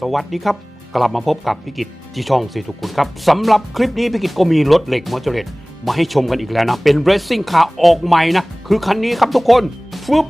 สวัสดีครับ กลับมาพบกับพิกิจที่ช่องสีทุกคุณครับสำหรับคลิปนี้พิกิจก็มีรถเหล็กมอเตอร์เรมาให้ชมกันอีกแล้วนะ เป็น Racing Car ออกใหม่นะ คือคันนี้ครับทุกคนฟึบ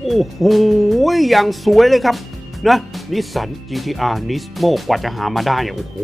โอ้โหอย่างสวยเลยครับนะนิสสัน GTR Nismo กว่าจะหามาได้เนี่ยโอ้โห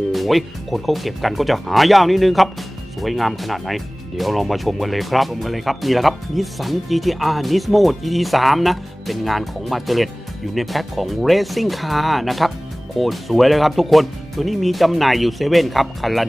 คนเขาเก็บกันก็จะหายากนิดนึงครับ สวยงามขนาดไหน เดี๋ยวเรามาชมกันเลยครับชมกันเลยครับนี่แหละครับนิสสัน GTR Nismo GT3 นะเป็นงานของมาเจเลตอยู่ในแพ็คของ Racing Car นะครับ โคตรสวยเลยครับทุกคน ตัวนี้มีจำหน่ายอยู่เซเว่นครับ คันละ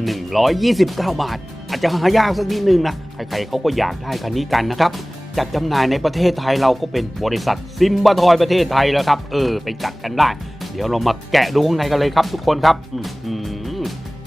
129 บาท อาจจะหายากสักนิดนึงนะ ใครๆเขาก็อยากได้คันนี้กันนะครับ จัดจำหน่ายในประเทศไทยเราก็เป็นบริษัทซิมบาทอยประเทศไทยแล้วครับ เออ ไปจัดกันได้ เดี๋ยวเรามาแกะดูข้างในกันเลยครับ ทุกคนครับอือ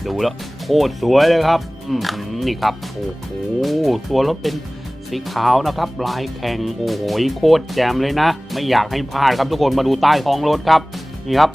ดูแล้วโคตรสวยเลยครับอืนี่ครับ โอ้โห ตัวรถเป็นสีขาวนะครับ ลายแข่ง โอ้โห โคตรแจ่มเลยนะ ไม่อยากให้พลาดครับทุกคนมาดูใต้ท้องรถครับ นี่ครับ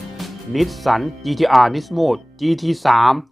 นิสสัน GTR Nismo GT3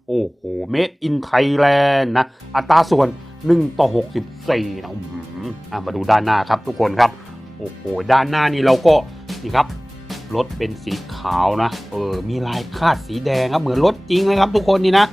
โอ้โห Made in Thailand นะ อัตราส่วน 1 ต่อ 64นะอื้อหืออะมาดูด้านหน้าครับทุกคนครับ โอ้โห ด้านหน้านี่เราก็ นี่ครับ รถเป็นสีขาวนะ เออ มีลายคาดสีแดงครับ เหมือนรถจริงเลยครับทุกคนนี่นะ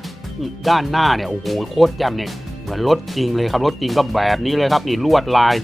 ด้านหน้าเนี่ย โอ้โห โคตรแจ่มเนี่ย เหมือนรถจริงเลยครับ รถจริงก็แบบนี้เลยครับ นี่ลวดลาย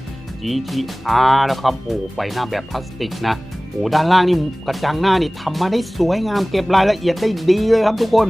GTR นะครับ โอ้ไฟหน้าแบบพลาสติกนะ โอ้ด้านล่างนี่กระจังหน้านี่ทำมาได้สวยงามเก็บรายละเอียดได้ดีเลยครับทุกคน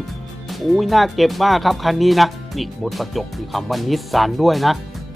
อุ้ยน่าเก็บมากครับคันนี้นะนี่บนกระจกมีคำว่านิสสันด้วยนะ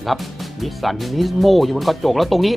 ครับนิสสันนิสโมอยู่บนกระจกแล้วตรงนี้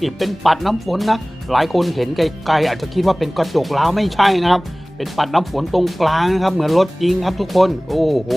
นี่เป็นปัดน้ำฝนนะ หลายคนเห็นไกลๆอาจจะคิดว่าเป็นกระจกล้าวไม่ใช่นะครับ เป็นปัดน้ำฝนตรงกลางนะครับ เหมือนรถจริงครับทุกคน โอ้โห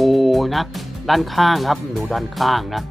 นะ ด้านข้างครับดูด้านข้างนะ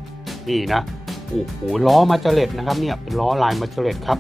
นี่นะโอ้โหล้อมาเจเลตนะครับเนี่ยเป็นล้อลายมาเจเลตครับ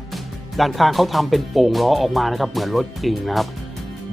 ด้านข้างเขาทำเป็นโป่งล้อออกมานะครับ เหมือนรถจริงนะครับ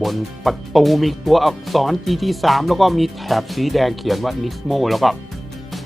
บนประตูมีตัวอักษร GT3 แล้วก็มีแถบสีแดงเขียนว่า Nismo แล้วก็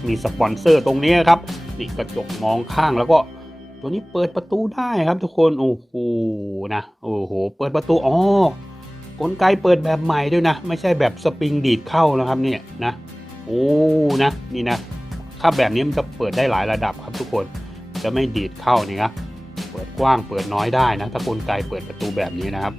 มีสปอนเซอร์ตรงนี้ครับนี่กระจกมองข้างแล้วก็ตัวนี้เปิดประตูได้ครับทุกคนโอ้โหนะโอ้โหเปิดประตูอ๋อกลไกเปิดแบบใหม่ด้วยนะ ไม่ใช่แบบสปริงดีดเข้านะครับเนี่ยนะโอ้นะนี่นะถ้าแบบนี้มันจะเปิดได้หลายระดับครับทุกคนจะไม่ดีดเข้านี่ครับ เปิดกว้างเปิดน้อยได้นะ ถ้ากลไกเปิดประตูแบบนี้นะครับ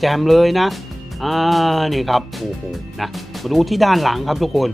แจมเลยนะอ่านี่ครับโอ้โหนะมาดูที่ด้านหลังครับทุกคน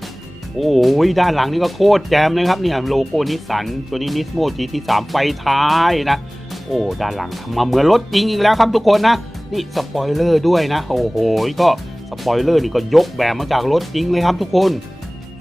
โอ้ยด้านหลังนี่ก็โคตรแจมเลยครับเนี่ยโลโก้นิสสันตัวนี้นิสโม GT3 ไฟท้ายนะโอ้ด้านหลังทำมาเหมือนรถจริงอีกแล้วครับทุกคนนะนี่สปอยเลอร์ด้วยนะโอ้โหก็สปอยเลอร์นี่ก็ยกแบบมาจากรถจริงเลยครับทุกคน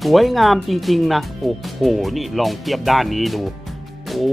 สวยงามจริง ๆ นะ โอ้โห นี่ลองเทียบด้านนี้ดู โอ้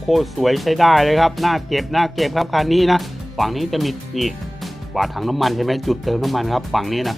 โคตรสวยใช้ได้เลยครับน่าเก็บน่าเก็บครับคันนี้นะฝั่งนี้จะมีนี่ฝาถังน้ำมันใช่ไหมจุดเติมน้ำมันครับฝั่งนี้นะ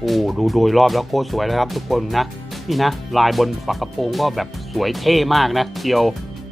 โอ้ดูโดยรอบแล้วโคตรสวยเลยครับ ทุกคนนะนี่นะลายบนฝากระโปรงก็แบบสวยเท่มากนะเจียว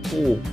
โอ้โห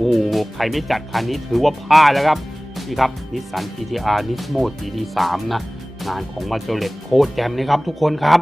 ใครไม่จัดคันนี้ถือว่าพลาดแล้วครับนี่ครับนิสสัน GTR Nismo GT3 นะงานของมาเจเลตโคตรแจ่มเลยครับทุกคนครับ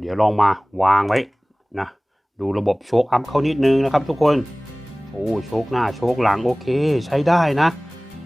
เดี๋ยวลองมาวางไว้นะดูระบบโชคอัพเขานิดนึงนะครับทุกคน โอ้โชกหน้าโชกหลังโอเค ใช้ได้นะ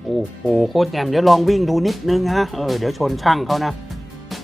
โอ้โหโคตรแจ่มเดี๋ยวลองวิ่งดูนิดนึงฮะเออเดี๋ยวชนช่างเขานะ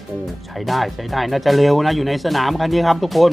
โอ้ใช้ได้ใช้ได้น่าจะเร็วนะอยู่ในสนามคันนี้ครับทุกคน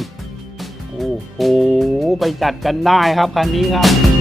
โอ้โหไปจัดกันได้ครับคันนี้ครับ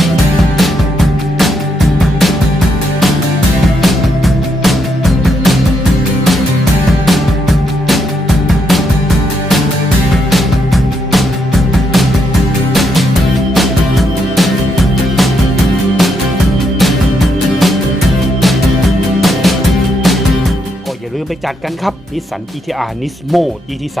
มไปจัดกันครับนิสสัน GTR Nismo GT3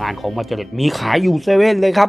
งานของมาเจเลตมีขายอยู่เซเว่นเลยครับ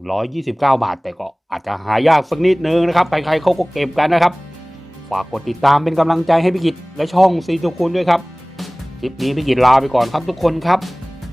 129 บาท แต่ก็อาจจะหายากสักนิดนึงนะครับ ใครๆเขาก็เก็บกันนะครับ ฝากกดติดตามเป็นกำลังใจให้พี่กิจและช่องซีทุกคุณด้วยครับ คลิปนี้พี่กิจลาไปก่อนครับทุกคนครับ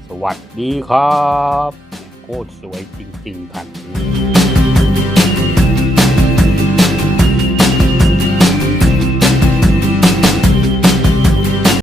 สวัสดีครับ โคตรสวยจริงๆคันนี้